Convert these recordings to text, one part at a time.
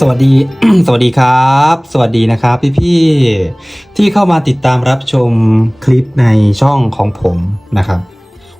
สวัสดี สวัสดีครับ สวัสดีนะครับพี่ๆที่เข้ามาติดตามรับชมคลิปในช่องของผมนะครับ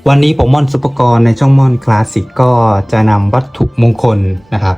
วันนี้ผมม่อนสุปกรณ์ในช่องม่อนคลาสสิกก็จะนำวัตถุมงคลนะครับ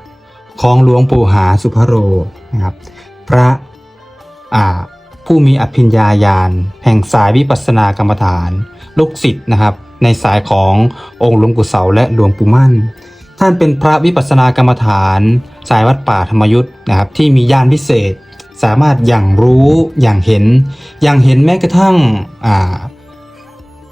ของหลวงปู่หาสุภโรนะครับ พระผู้มีอภิญญาญาณแห่งสายวิปัสสนากรรมฐาน ลูกศิษย์นะครับ ในสายขององค์หลวงปู่เสาและหลวงปู่มั่น ท่านเป็นพระวิปัสสนากรรมฐาน สายวัดป่าธรรมยุทธ์นะครับที่มีญาณพิเศษ สามารถอย่างรู้อย่างเห็น อย่างเห็นแม้กระทั่ง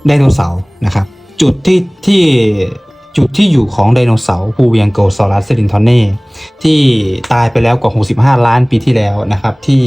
ไดโนเสาร์นะครับจุดที่ที่จุดที่อยู่ของไดโนเสาร์ฮูเวียงโกซอรัสเซลินทอนเน่ที่ตายไปแล้วกว่า 65 ล้านปีที่แล้วนะครับที่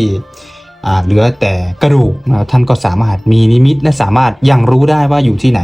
เหลือแต่กระดูกนะท่านก็สามารถมีนิมิตและสามารถยังรู้ได้ว่าอยู่ที่ไหน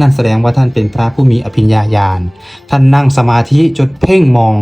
นั่นแสดงว่าท่านเป็นพระผู้มีอภิญญาญาณ ท่านนั่งสมาธิจนเพ่งมอง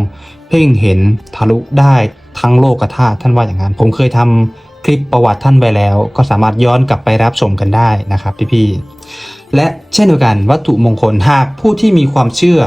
เพ่งเห็นทะลุได้ทั้งโลกธาตุท่านว่าอย่างนั้น ผมเคยทำคลิปประวัติท่านไปแล้ว ก็สามารถย้อนกลับไปรับชมกันได้นะครับพี่ๆและเช่นเดียวกันวัตถุมงคลหากผู้ที่มีความเชื่อ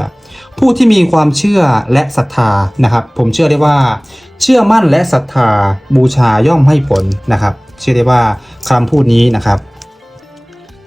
ผู้ที่มีความเชื่อและศรัทธานะครับ ผมเชื่อได้ว่า เชื่อมั่นและศรัทธาบูชาย่อมให้ผลนะครับ เชื่อได้ว่าคำพูดนี้นะครับ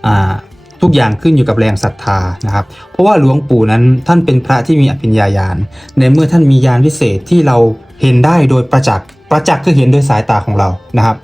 อ่า ทุกอย่างขึ้นอยู่กับแรงศรัทธานะครับ เพราะว่าหลวงปู่นั้นท่านเป็นพระที่มีอภิญญาญาณ ในเมื่อท่านมีญาณพิเศษที่เราเห็นได้โดยประจักษ์ ประจักษ์คือเห็นโดยสายตาของเรานะครับ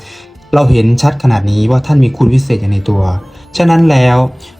เราเห็นชัดขนาดนี้ว่าท่านมีคุณวิเศษอยู่ในตัว ฉะนั้นแล้ว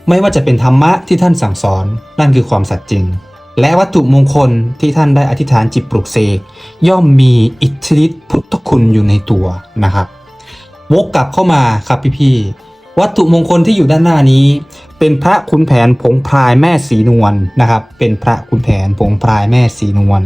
ไม่ว่าจะเป็นธรรมะที่ท่านสั่งสอนนั่นคือความสัตย์จริง และวัตถุมงคลที่ท่านได้อธิษฐานจิตปลุกเสกย่อมมีอิทธิฤทธิพุทธคุณอยู่ในตัวนะครับ วกกลับเข้ามาครับพี่ๆ วัตถุมงคลที่อยู่ด้านหน้านี้ เป็นพระขุนแผนผงพรายแม่สีนวลนะครับ เป็นพระขุนแผนผงพรายแม่สีนวล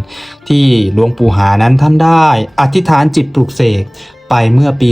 ที่หลวงปู่หานั้นท่านได้ อธิษฐานจิตปลุกเสกไปเมื่อปี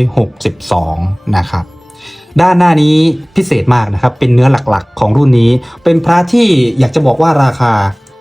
2562 นะครับ ด้านหน้านี้พิเศษมากนะครับ เป็นเนื้อหลักๆ ของรุ่นนี้ เป็นพระที่อยากจะบอกว่าราคา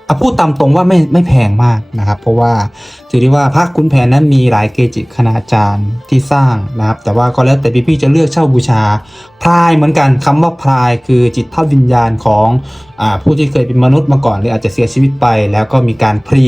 อาพูดตามตรงว่าไม่ไม่แพงมากนะครับ เพราะว่าถือได้ว่าพระคุณแผนนั้นมีหลายเกจิคณาจารย์ที่สร้างนะครับ แต่ว่าก็แล้วแต่พี่ๆจะเลือกเช่าบูชา พรายเหมือนกันคำว่าพรายคือจิตภาพวิญญาณของอาผู้ที่เคยเป็นมนุษย์มาก่อนหรืออาจจะเสียชีวิตไป แล้วก็มีการพรี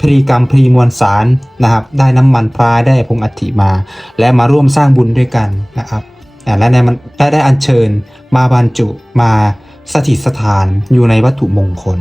พรีกรรมพรีมวลสารนะครับ ได้น้ำมันพรายได้ผงอัฐิมา และมาร่วมสร้างบุญด้วยกันนะครับและในมันได้ได้อัญเชิญมาบรรจุมาสถิตสถานอยู่ในวัตถุมงคล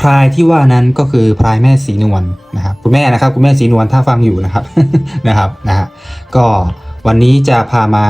พรายที่ว่านั้นก็คือพรายแม่สีนวลนะครับคุณแม่นะครับคุณแม่สีนวลถ้าฟังอยู่นะครับนะครับนะฮะก็วันนี้จะพามา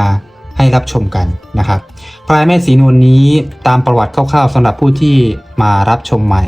ให้รับชมกันนะครับ พรายแม่สีนวลนี้ตามประวัติคร่าวๆสำหรับผู้ที่มารับชมใหม่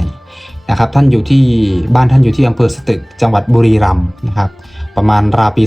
นะครับ ท่านอยู่ที่บ้านท่านอยู่ที่อำเภอสตึก จังหวัดบุรีรัมย์นะครับ ประมาณราวปี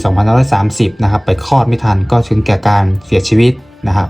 2530 นะครับ ไปคลอดไม่ทันก็ถึงแก่การเสียชีวิตนะครับ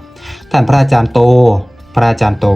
ท่านพระอาจารย์โต พระอาจารย์โต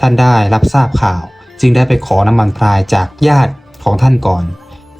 ท่านได้รับทราบข่าว จึงได้ไปขอน้ำมันพรายจากญาติของท่านก่อน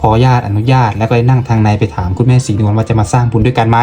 พอญาติอนุญาตแล้วก็ได้นั่งทางในไปถามคุณแม่สีนวลว่าจะมาสร้างบุญด้วยกันไหม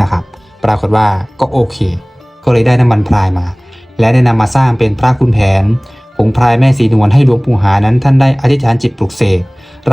นะครับ ปรากฏว่าก็โอเค ก็เลยได้น้ำมันพรายมา และได้นำมาสร้างเป็นพระคุณแผนผงพรายแม่สีนวลให้หลวงปู่หานั้นท่านได้อธิษฐานจิตปลุกเสก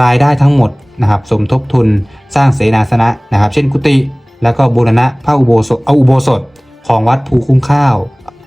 รายได้ทั้งหมดนะครับ สมทบทุนสร้างเสนาสนะนะครับ เช่นกุฏิแล้วก็บูรณะพระอุโบสถเอาอุโบสถของวัดภูคุ้มข้าว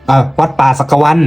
อ่าวัดป่าสักวัน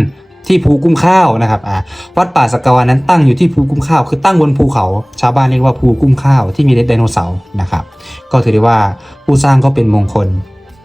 ที่ภูกุ้มข้าวนะครับอ่าวัดป่าสักวันนั้นตั้งอยู่ที่ภูกุ้มข้าว คือตั้งบนภูเขา ชาวบ้านเรียกว่าภูกุ้มข้าวที่มีไดโนเสาร์นะครับ ก็ถือได้ว่าผู้สร้างก็เป็นมงคล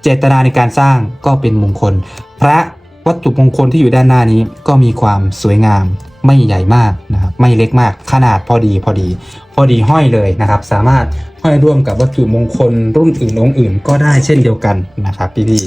เจตนาในการสร้างก็เป็นมงคล พระวัตถุมงคลที่อยู่ด้านหน้านี้ก็มีความสวยงามไม่ใหญ่มากนะครับไม่เล็กมากขนาดพอดีพอดี พอดีห้อยเลยนะครับ สามารถห้อยร่วมกับวัตถุมงคลรุ่นอื่นองค์อื่นก็ได้เช่นเดียวกันนะครับพี่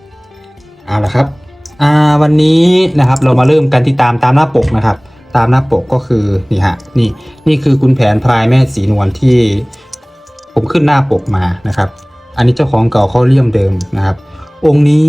ๆเอาละครับ อ่าวันนี้นะครับเรามาเริ่มกันที่ตามตามหน้าปกนะครับ ตามหน้าปกก็คือนี่ฮะนี่นี่คือคุณแผนพรายแม่สีนวลที่ ผมขึ้นหน้าปกมานะครับ อันนี้เจ้าของเก่าเขาเลี่ยมเดิมนะครับ องค์นี้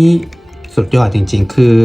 สุดยอดจริง ๆ คือ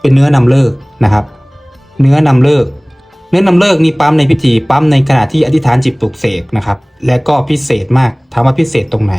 เป็นเนื้อนำเลิกนะครับ เนื้อนำเลิก เนื้อนำเลิกนี่ปั๊มในพิธีปั๊มในขณะที่อธิษฐานจิตปลุกเสกนะครับ และก็พิเศษมากถามว่าพิเศษตรงไหน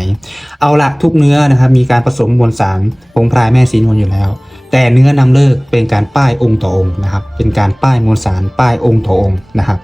เอาละทุกเนื้อนะครับ มีการผสมมวลสารผงพรายแม่สีนวลอยู่แล้ว แต่เนื้อนำเลิกเป็นการป้ายองค์ต่อองค์นะครับ เป็นการป้ายมวลสารป้ายองค์ต่อองค์นะครับ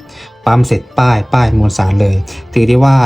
ปั๊มเสร็จป้ายป้ายมวลสารเลย ถือได้ว่า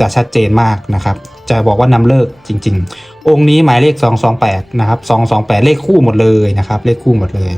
จะชัดเจนมากนะครับ จะบอกว่านำเลิกจริง ๆ องค์นี้หมายเลข 228 นะครับ 228 เลขคู่หมดเลยนะครับ เลขคู่หมดเลย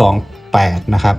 228 นะครับ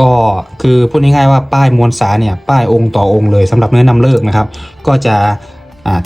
ก็คือพูดง่ายๆว่าป้ายมวลสารเนี่ยป้ายองค์ต่อองค์เลยสำหรับเนื้อนำเลิกนะครับ ก็จะ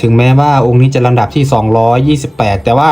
ถึงแม้ว่าองค์นี้จะลำดับที่ 228 แต่ว่า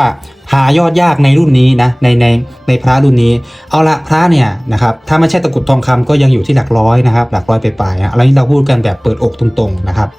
หายอดยากในรุ่นนี้นะในในในพระรุ่นนี้ เอาละพระเนี่ยนะครับถ้าไม่ใช่ตะกุดทองคำก็ยังอยู่ที่หลักร้อยนะครับหลักร้อยไปปลายๆนะอะไรนี้เราพูดกันแบบเปิดอกตรงๆนะครับ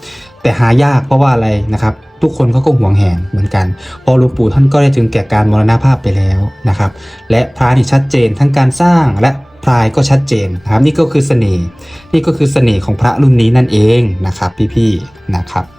แต่หายากเพราะว่าอะไรนะครับทุกคนเขาก็หวงแหนเหมือนกัน พอหลวงปู่ท่านก็ได้ถึงแก่การมรณภาพไปแล้วนะครับ และพระนี่ชัดเจนทั้งการสร้างและพลายก็ชัดเจนนะครับนี่ก็คือเสน่ห์นี่ก็คือเสน่ห์ของพระรุ่นนี้นั่นเองนะครับพี่ๆนะครับ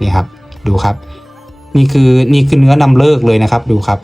นี่ครับ ดูครับ นี่คือนี่คือเนื้อนำเลิกเลยนะครับ ดูครับ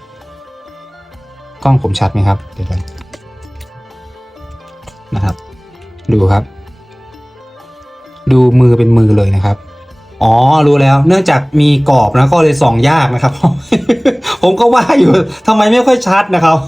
กล้องผมชัดไหมครับ เดี๋ยวกันนะครับ ดูครับ ดูมือเป็นมือเลยนะครับอ๋อ รู้แล้ว เนื่องจากมีกรอบนะก็เลยส่องยากนะครับ ผมก็ว่าอยู่ทำไมไม่ค่อยชัดนะครับ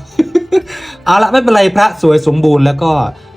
เอาละไม่เป็นไรพระสวยสมบูรณ์แล้วก็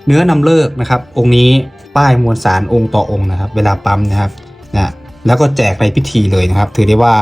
เนื้อนำเลิกนะครับ องค์นี้ป้ายมวลสารองค์ต่อองค์นะครับ เวลาปั๊มนะครับนะ แล้วก็แจกในพิธีเลยนะครับ ถือได้ว่า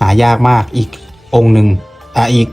หายากมากอีกองค์หนึ่งอ่าอีก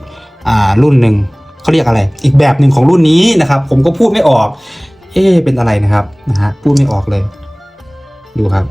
อ่ารุ่นหนึ่งเขาเรียกอะไร อีกแบบหนึ่งของรุ่นนี้นะครับ ผมก็พูดไม่ออก เอ๊เป็นอะไรนะครับนะฮะพูดไม่ออกเลย ดูครับ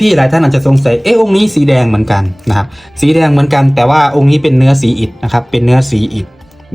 พี่ๆหลายท่านอาจจะสงสัยเอ๊ะองค์นี้สีแดงเหมือนกันนะครับสีแดงเหมือนกัน แต่ว่าองค์นี้เป็นเนื้อสีอิฐนะครับ เป็นเนื้อสีอิฐ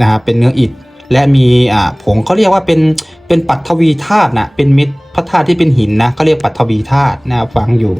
นะครับเป็นเนื้ออิฐและมีอ่าผงเขาเรียกว่าเป็นเป็นปัทวีธาตุนะเป็นเม็ด พระธาตุที่เป็นหินนะเขาเรียกปัทวีธาตุนะครับฝังอยู่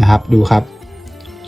นะครับ ดูครับ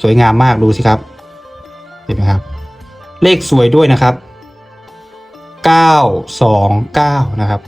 สวยงามมากดูสิครับ เห็นไหมครับ เลขสวยด้วยนะครับ929นะครับ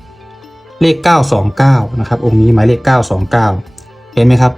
เลข929นะครับ องค์นี้หมายเลข929เห็นไหมครับ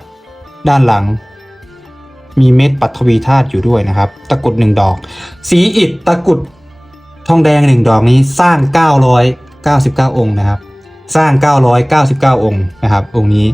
ด้านหลัง มีเม็ดปัทวีธาตุอยู่ด้วยนะครับ ตะกุดหนึ่งดอก สีอิฐตะกุดทองแดงหนึ่งดอกนี้สร้าง999องค์นะครับ สร้าง 999 องค์นะครับ องค์นี้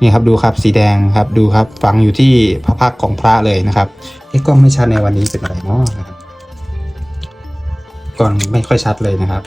นี่ครับดูครับสีแดงครับดูครับฝังอยู่ที่พระพักตร์ของพระเลยนะครับไอ้กล้องไม่ชัดในวันนี้เป็นอะไรเนาะนะครับกล้องไม่ค่อยชัดเลยนะครับ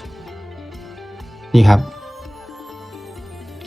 นี่ครับ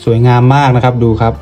สวยงามมากนะครับดูครับ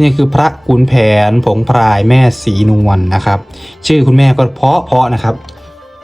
นี่คือพระขุนแผนผงพรายแม่สีนวลนะครับ ชื่อคุณแม่ก็เพาะเพาะนะครับ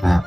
นะครับ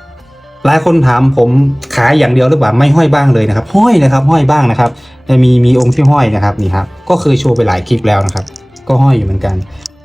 หลายคนถามผมขายอย่างเดียวหรือเปล่าไม่ห้อยบ้างเลยนะครับ ห้อยนะครับห้อยบ้างนะครับแต่มีมีองค์ที่ห้อยนะครับนี่ครับก็เคยโชว์ไปหลายคลิปแล้วนะครับ ก็ห้อยอยู่เหมือนกัน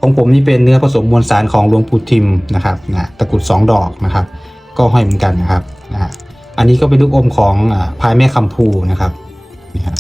ของผมนี่เป็นเนื้อผสมมวลสารของหลวงปู่ทิมนะครับนะตะกรุดสองดอกนะครับ ก็ห้อยเหมือนกันนะครับนะฮะอันนี้ก็เป็นลูกอมของอ่าพายแม่คำพูนะครับนี่ครับ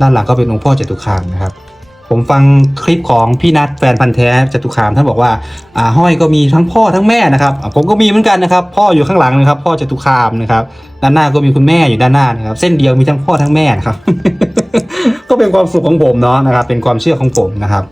ด้านหลังก็เป็นองค์พ่อจตุคามนะครับ ผมฟังคลิปของพี่นัทแฟนพันธ์แท้จตุคามท่านบอกว่าอ่าห้อยก็มีทั้งพ่อทั้งแม่นะครับผมก็มีเหมือนกันนะครับ พ่ออยู่ข้างหลังนะครับ พ่อจตุคามนะครับ ด้านหน้าก็มีคุณแม่อยู่ด้านหน้านะครับ เส้นเดียวมีทั้งพ่อทั้งแม่นะครับ ก็เป็นความสุขของผมเนาะนะครับ เป็นความเชื่อของผมนะครับ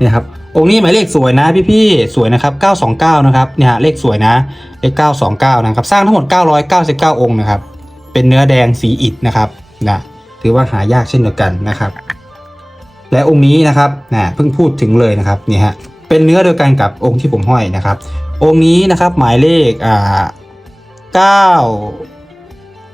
นี่ครับองค์นี้หมายเลขสวยนะพี่ๆสวยนะครับ 929 นะครับเนี่ยเลขสวยนะเลข929 นะครับ สร้างทั้งหมด 999 องค์นะครับ เป็นเนื้อแดงสีอิฐนะครับนะถือว่าหายากเช่นเดียวกันนะครับ และองค์นี้นะครับนะเพิ่งพูดถึงเลยนะครับนี่ฮะเป็นเนื้อเดียวกันกับองค์ที่ผมห้อยนะครับ องค์นี้นะครับหมายเลขอ่าเก้า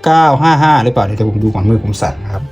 เก้าห้าห้าหรือเปล่าเดี๋ยวผมดูก่อนมือผมสั่นนะครับ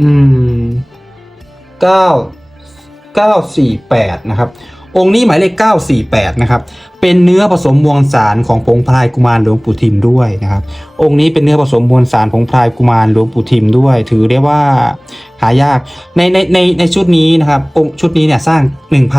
อืมเก้าเก้าสี่แปดนะครับ องค์นี้หมายเลข 948 นะครับ เป็นเนื้อผสมมวลสารของผงพลายกุมารหลวงปู่ทิมด้วยนะครับ องค์นี้เป็นเนื้อผสมมวลสารผงพลายกุมารหลวงปู่ทิมด้วย ถือได้ว่าหายาก ในในในในชุดนี้นะครับ องค์ชุดนี้เนี่ยสร้าง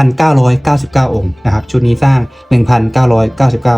1,999 องค์นะครับ ชุดนี้สร้าง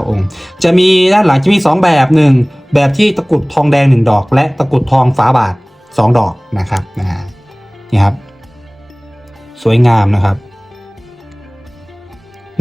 1,999 องค์ จะมีด้านหลังจะมี 2 แบบหนึ่งแบบที่ตะกุดทองแดง 1 ดอก และตะกุดทองฝาบาท 2 ดอกนะครับ นะฮะนี่ครับ สวยงามนะครับ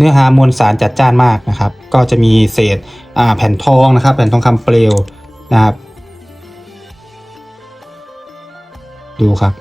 เนื้อหามวลสารจัดจ้านมากนะครับ ก็จะมีเศษแผ่นทองนะครับ แผ่นทองคำเปลวนะครับ ดูครับ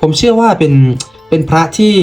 ผมเชื่อว่าเป็นเป็นพระที่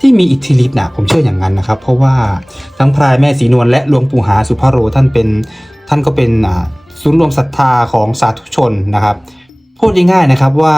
ที่มีอิทธิฤทธิ์นะผมเชื่ออย่างนั้นนะครับ เพราะว่าทั้งพรายแม่สีนวลและหลวงปู่หาสุภโรท่านเป็นท่านก็เป็นอ่าศูนย์รวมศรัทธาของสาธุชนนะครับ พูดง่ายๆนะครับว่า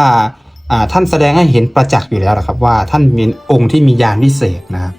ท่านแสดงให้เห็นประจักษ์อยู่แล้วนะครับว่าท่านเป็นองค์ที่มียานวิเศษนะครับ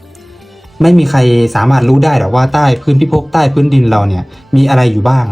ไม่มีใครสามารถรู้ได้หรอกว่าใต้พื้นพิภพใต้พื้นดินเราเนี่ยมีอะไรอยู่บ้าง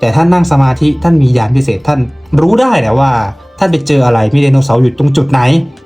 แต่ท่านนั่งสมาธิท่านมียานพิเศษท่านรู้ได้แหละว่าท่านไปเจออะไรมีไดโนเสาร์อยู่ตรงจุดไหน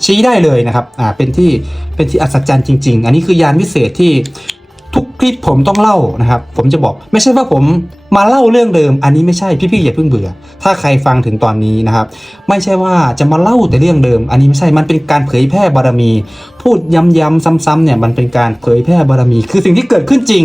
ชี้ได้เลยนะครับอ่าเป็นที่เป็นที่อัศจรรย์จริง ๆ อันนี้คือยานวิเศษที่ ทุกคลิปผมต้องเล่านะครับ ผมจะบอกไม่ใช่ว่าผมมาเล่าเรื่องเดิม อันนี้ไม่ใช่พี่ๆอย่าเพิ่งเบื่อ ถ้าใครฟังถึงตอนนี้นะครับ ไม่ใช่ว่าจะมาเล่าแต่เรื่องเดิม อันนี้ไม่ใช่มันเป็นการเผยแพร่บารมี พูดย้ำๆซ้ำๆเนี่ยมันเป็นการเผยแพร่บารมี คือสิ่งที่เกิดขึ้นจริง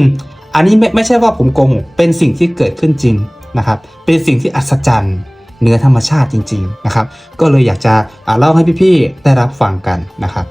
อันนี้ไม่ไม่ใช่ว่าผมโกหกเป็นสิ่งที่เกิดขึ้นจริงนะครับ เป็นสิ่งที่อัศจรรย์เหนือธรรมชาติจริง ๆนะครับ ก็เลยอยากจะเล่าให้พี่ๆได้รับฟังกันนะครับ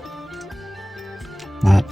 นะ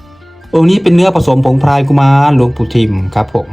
องค์นี้เป็นเนื้อผสมผงพรายกุมารหลวงปู่ทิมครับผม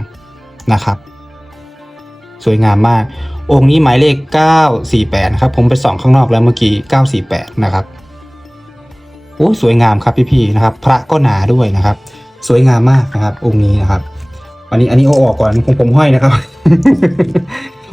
นะครับ สวยงามมาก องค์นี้หมายเลข 948นะครับผมไปส่องข้างนอกแล้วเมื่อกี้ 948 นะครับโอ้สวยงามครับพี่ๆนะครับ พระก็หนาด้วยนะครับ สวยงามมากนะครับ องค์นี้นะครับวันนี้อันนี้เอาออกก่อนคงผมห้อยนะครับ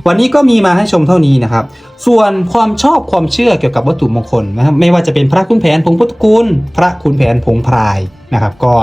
วันนี้ก็มีมาให้ชมเท่านี้นะครับ ส่วนความชอบความเชื่อเกี่ยวกับวัตถุมงคลนะครับ ไม่ว่าจะเป็นพระคุณแผนผงพุทธคุณพระคุณแผนผงพราย นะครับ ก็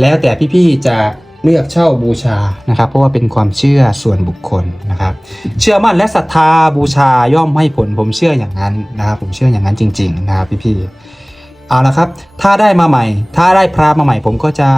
แล้วแต่พี่ๆจะเลือกเช่าบูชานะครับ เพราะว่าเป็นความเชื่อส่วนบุคคลนะครับ เชื่อมั่นและศรัทธาบูชาย่อมให้ผลผมเชื่ออย่างนั้นนะครับ ผมเชื่ออย่างนั้นจริง ๆ นะครับพี่ๆเอาละครับ ถ้าได้มาใหม่ ถ้าได้พระมาใหม่ ผมก็จะ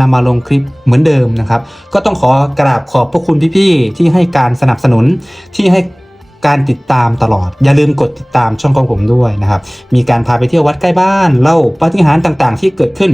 นำมาลงคลิปเหมือนเดิมนะครับ ก็ต้องขอกราบขอบพระคุณพี่ๆที่ให้การสนับสนุนที่ให้การติดตามตลอด อย่าลืมกดติดตามช่องของผมด้วยนะครับ มีการพาไปเที่ยววัดใกล้บ้านเล่าปาฏิหาริย์ต่างๆ ที่เกิดขึ้น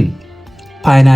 ภายใน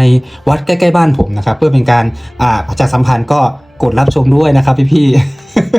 วัดใกล้ๆบ้านผมนะครับ เพื่อเป็นการอาประชาสัมพันธ์ก็กดรับชมด้วยนะครับพี่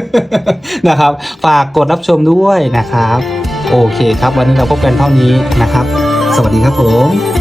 ๆนะครับ ฝากกดรับชมด้วยนะครับ โอเคครับ วันนี้เราพบกันเท่านี้นะครับ สวัสดีครับผม